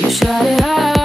You shout it out,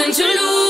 nothing to lose.